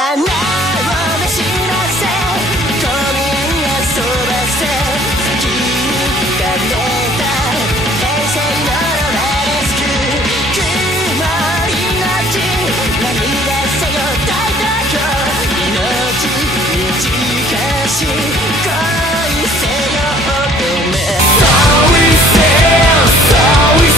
I know.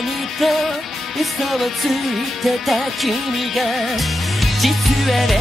にと嘘をついてた君が実はね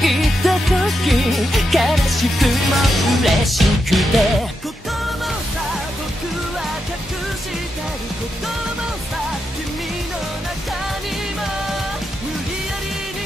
言った時悲しくも嬉しくて子供さ僕は隠してる子供さ君の中にも無理やりに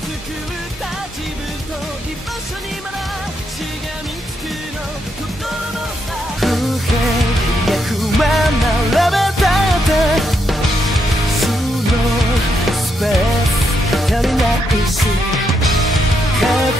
作った自分と居場所に学ぶ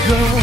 go.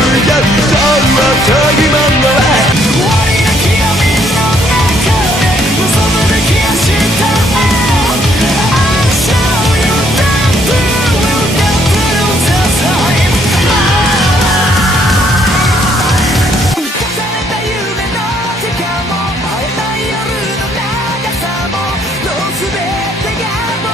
over you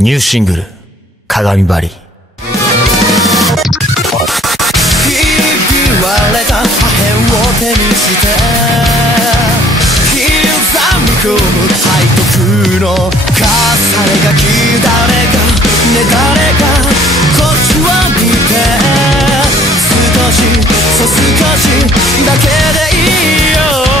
ニューシングル、鏡張り。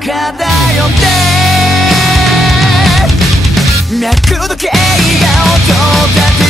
中だよね脈時計が音立て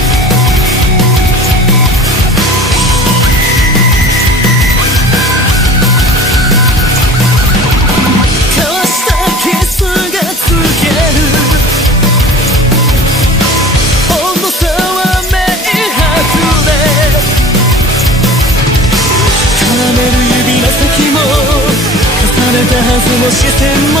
ねたはずの視線も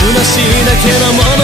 虚しいだけのもの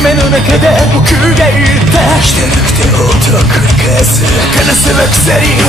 夢の中で僕が言った来てなくて音を繰り返す悲しむくせに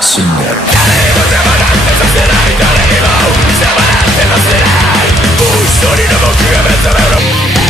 死んだ誰も邪魔なんてさせない。誰にも邪魔なんてさせない。もう一人の僕が目覚めろ。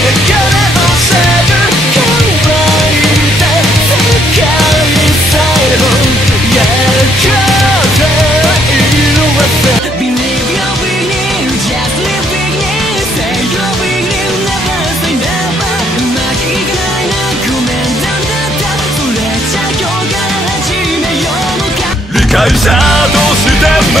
会社としての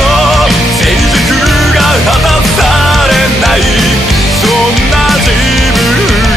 成熟が果たされない。そんな自分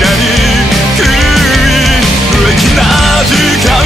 らに悔い無益な時間。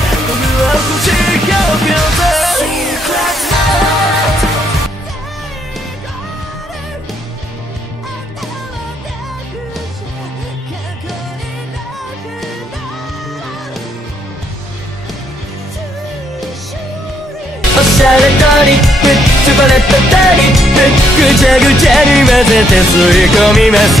プチョコレートトリップぐちゃぐちゃに混ぜて吸い込みます。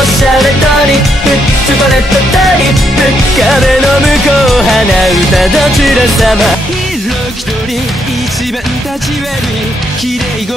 おしゃれトリップチョコレートトリップ壁の向こう鼻歌どちら様。色気取り一番立ち悪い。綺麗事な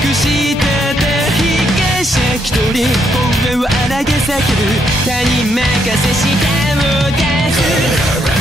くしてて被害者一人本音を荒げ叫ぶ他人任せしても出す